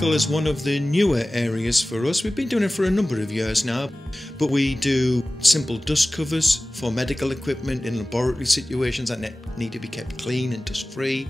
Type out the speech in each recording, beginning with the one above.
medical is one of the newer areas for us. We've been doing it for a number of years now, but we do simple dust covers for medical equipment in laboratory situations that need to be kept clean and dust free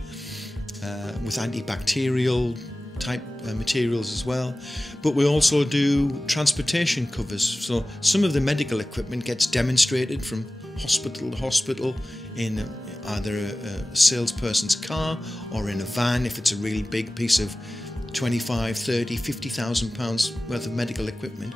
uh, with antibacterial type uh, materials as well. But we also do transportation covers. So some of the medical equipment gets demonstrated from hospital to hospital in either a, a salesperson's car or in a van if it's a really big piece of 25, 30, 50,000 pounds worth of medical equipment.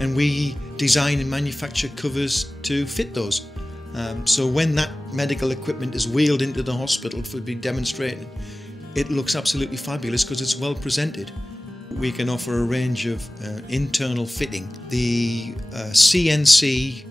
And we design and manufacture covers to fit those. Um, so when that medical equipment is wheeled into the hospital for being demonstrated, it looks absolutely fabulous because it's well presented. We can offer a range of uh, internal fitting. The uh, CNC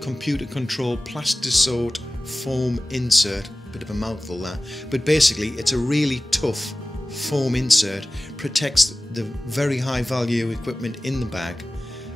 computer controlled Plastazote foam insert, bit of a mouthful that, but basically it's a really tough foam insert, protects the very high value equipment in the bag,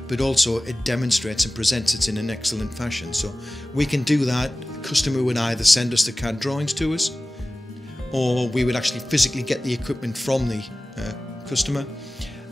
but also it demonstrates and presents it in an excellent fashion. So we can do that. A customer would either send us the CAD drawings to us, or we would actually physically get the equipment from the uh, customer,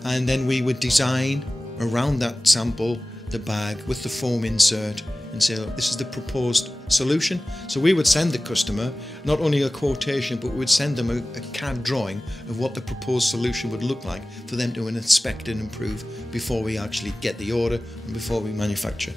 and then we would design around that sample the bag with the foam insert and say, this is the proposed solution. So we would send the customer not only a quotation, but we would send them a, a, CAD drawing of what the proposed solution would look like for them to inspect and improve before we actually get the order and before we manufacture.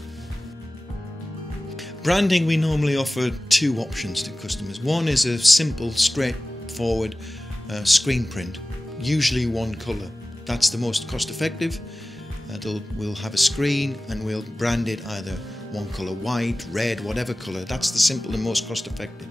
Branding, we normally offer two options to customers. One is a simple, straightforward uh, screen print, usually one colour. That's the most cost effective. It'll, we'll have a screen and we'll brand it either one colour white, red, whatever colour. That's the simple and most cost effective.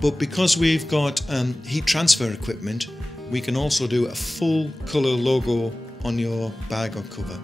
But because we've got um, heat transfer equipment, we can also do a full colour logo on your bag or cover,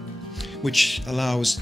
which allows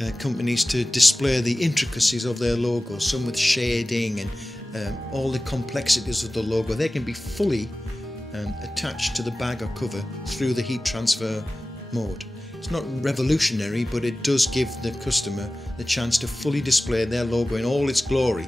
uh, companies to display the intricacies of their logo, some with shading and um, all the complexities of the logo. They can be fully um, attached to the bag or cover through the heat transfer mode. It's not revolutionary, but it does give the customer the chance to fully display their logo in all its glory.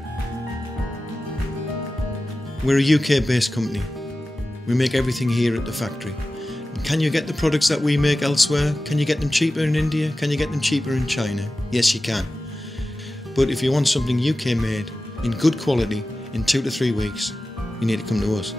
We're a UK based company. We make everything here at the factory. Can you get the products that we make elsewhere? Can you get them cheaper in India? Can you get them cheaper in China? Yes, you can. But if you want something UK made in good quality in two to three weeks, you need to come to us.